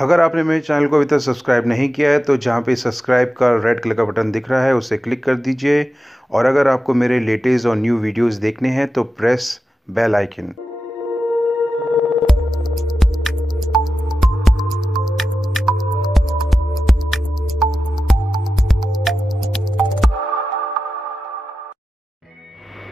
अगर आपने मेरे चैनल को अभी तक सब्सक्राइब नहीं किया है तो जहाँ पे सब्सक्राइब का रेड कलर का बटन दिख रहा है, उसे क्लिक कर दीजिए। और अगर आपको मेरे लेटेस्ट और न्यू वीडियोस देखने हैं तो press bell icon.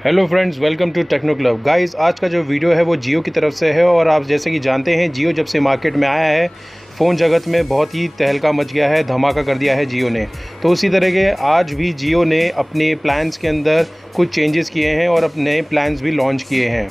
Hello friends welcome to techno club guys आज का जो वीडियो है, वो जियो की तरफ़ से है, और आप जैसे कि जानते हैं, जियो जब से मार्केट में आया है फ़ोन जगत में बहुत ही तहलका मच गया है, धमाका कर दिया है जियो ने। तो उसी तरह के आज भी जियो ने अपने प्लान्स के अंदर कुछ चेंजेस किए हैं और अपने नए प्लान्स भी लॉन्च किए हैं।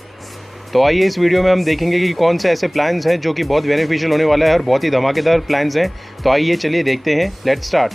तो आइए इस वीडियो में हम देखेंगे कि कौन से ऐसे प्लान्स हैं जो कि बहुत बेनिफिशियल होने वाला है और बहुत ही धमाकेदार प्लान्स हैं। तो आइए चलिए देखते हैं let start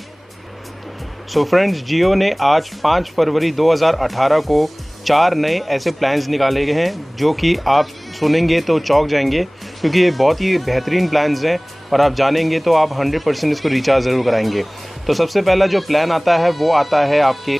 so friends Jio ने आज 5 फरवरी 2018 को चार नए ऐसे प्लान्स निकाले गए हैं जो कि आप सुनेंगे तो चौक जाएँगे, क्योंकि ये बहुत ही बेहतरीन प्लान्स हैं और आप जानेंगे तो आप 100 परसेंट इसको रिचार्ज ज़रूर कराएँगे। तो सबसे पहला जो प्लान आता है, वो आता है आपके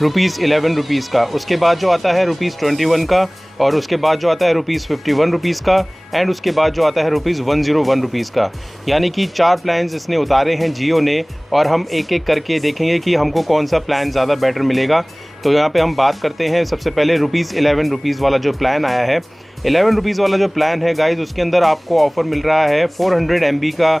रुपीज़ इलेवन रुपीज़ का। उसके बाद जो आता है रुपीज़ ट्वेंटी वन का और उसके बाद जो आता है रुपीज़ फिफ्टी वन रुपीज़ का एंड उसके बाद जो आता है rupees one zero one rupees का। यानी कि चार प्लान्स इसने उतारे हैं जियो ने और हम एक एक करके देखेंगे कि हमको कौन सा प्लान ज़्यादा बेटर मिलेगा। तो यहाँ पे हम बात करते हैं, सबसे पहले रुपीज़ इलेवन रुपीज़ वाला जो प्लान आया है। इलेवन रुपीज़ वाला जो प्लान है गाइज़ उसके अंदर आपको ऑफ़र मिल रहा है फोर हंड्रेड का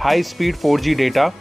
हाई स्पीड फोर डेटा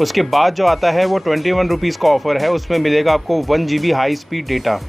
उसके बाद जो आता है, वो ट्वेंटी वन रुपीज़ का ऑफ़र है, उसमें मिलेगा आपको one G high speed data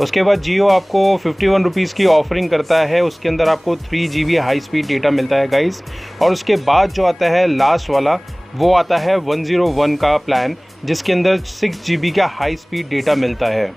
उसके बाद जियो आपको फिफ्टी वन रुपीज़ की ऑफरिंग करता है, उसके अंदर आपको three G B high speed data मिलता है गाइस और उसके बाद जो आता है लास्ट वाला वो आता है वन ज़ीरो वन का प्लान जिसके अंदर सिक्स जी का हाई स्पीड डेटा मिलता है।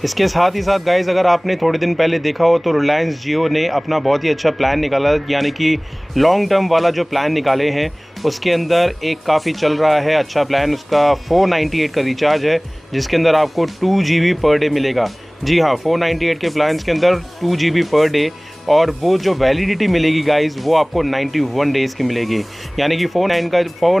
इसके साथ ही साथ गाइज़ अगर आपने थोड़े दिन पहले देखा हो तो रिलायंस जियो ने अपना बहुत ही अच्छा प्लान निकाला, यानी कि लॉन्ग टर्म वाला जो प्लान निकाले हैं, उसके अंदर एक काफ़ी चल रहा है अच्छा प्लान उसका 498 का रिचार्ज है, जिसके अंदर आपको टू जी पर डे मिलेगा। जी हाँ 498 के प्लान्स के अंदर टू जी पर डे और वो जो वैलिडिटी मिलेगी गाइस वो आपको 91 डेज़ की मिलेगी। यानी कि फोर नाइन का फोर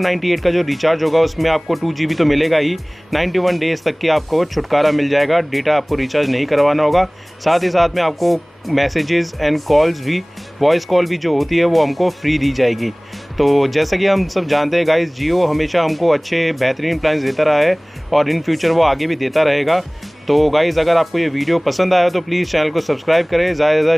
नाइन्टी एट का जो रिचार्ज होगा, उसमें आपको टू जी तो मिलेगा ही। 91 डेज़ तक के आपको छुटकारा मिल जाएगा। डेटा आपको रिचार्ज नहीं करवाना होगा। साथ ही साथ में आपको मैसेजेस एंड कॉल्स भी वॉइस कॉल भी जो होती है, वो हमको फ्री दी जाएगी। तो जैसा कि हम सब जानते हैं गाइस जियो हमेशा हमको अच्छे बेहतरीन प्लान्स देता रहा है और इन फ्यूचर वो आगे भी देता रहेगा। तो गाइज़ अगर आपको ये वीडियो पसंद आया तो प्लीज़ चैनल को सब्सक्राइब करें, ज़्यादा से ज़्यादा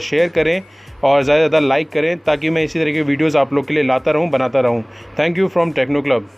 शेयर करें और ज़्यादा से ज़्यादा लाइक करें ताकि मैं इसी तरह के वीडियोज़ आप लोग के लिए लाता रहूँ, बनाता रहूँ। Thank you from techno club